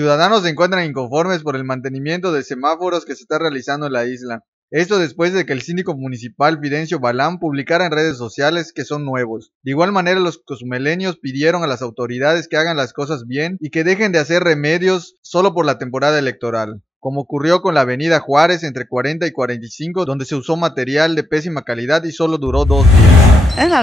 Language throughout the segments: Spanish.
Ciudadanos se encuentran inconformes por el mantenimiento de semáforos que se está realizando en la isla. Esto después de que el síndico municipal Fidencio Balán publicara en redes sociales que son nuevos. De igual manera los cosmeleños pidieron a las autoridades que hagan las cosas bien y que dejen de hacer remedios solo por la temporada electoral, como ocurrió con la avenida Juárez entre 40 y 45 donde se usó material de pésima calidad y solo duró dos días. Es la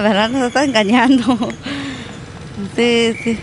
verdad, nos está engañando. Sí, sí.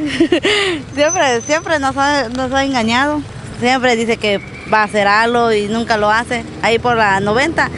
siempre, siempre nos ha, engañado. Siempre dice que va a hacer algo y nunca lo hace. Ahí por la 90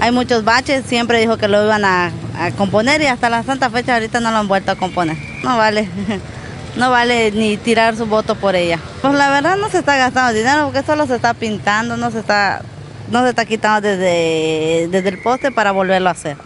hay muchos baches, siempre dijo que lo iban a, componer y hasta la santa fecha ahorita no lo han vuelto a componer. No vale, no vale ni tirar su voto por ella. Pues la verdad no se está gastando dinero porque solo se está pintando, no se está, no se está quitando desde, desde el poste para volverlo a hacer.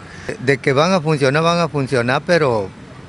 De que van a funcionar, van a funcionar, pero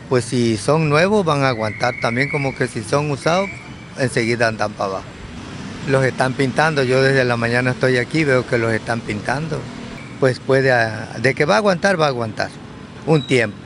pues si son nuevos van a aguantar también como que si son usados, enseguida andan para abajo. Los están pintando, yo desde la mañana estoy aquí, veo que los están pintando. Pues puede, de que va a aguantar, va a aguantar un tiempo.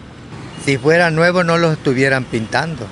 Si fueran nuevos no los estuvieran pintando.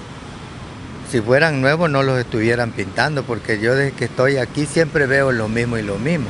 Si fueran nuevos no los estuvieran pintando, porque yo desde que estoy aquí siempre veo lo mismo y lo mismo.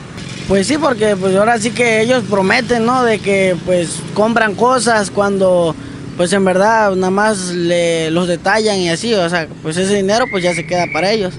Pues sí, porque pues ahora sí que ellos prometen, ¿no? De que pues compran cosas cuando pues en verdad nada más le, los detallan y así, o sea, pues ese dinero pues ya se queda para ellos,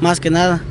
más que nada.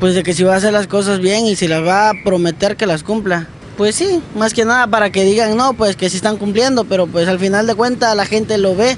Pues de que si va a hacer las cosas bien y si las va a prometer que las cumpla. Pues sí, más que nada para que digan, no, pues que sí están cumpliendo, pero pues al final de cuentas la gente lo ve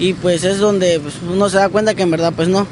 y pues es donde pues, uno se da cuenta que en verdad pues no.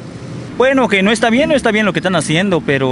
Bueno, que no está bien, no está bien lo que están haciendo, pero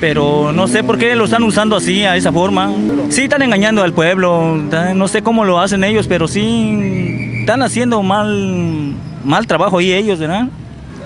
pero no sé por qué lo están usando así, a esa forma. Sí están engañando al pueblo, no sé cómo lo hacen ellos, pero sí están haciendo mal, mal trabajo ahí ellos, ¿verdad?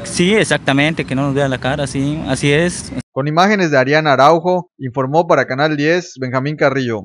Sí, exactamente, que no nos vean la cara, sí, así es. Con imágenes de Ariana Araujo, informó para Canal 10 Benjamín Carrillo.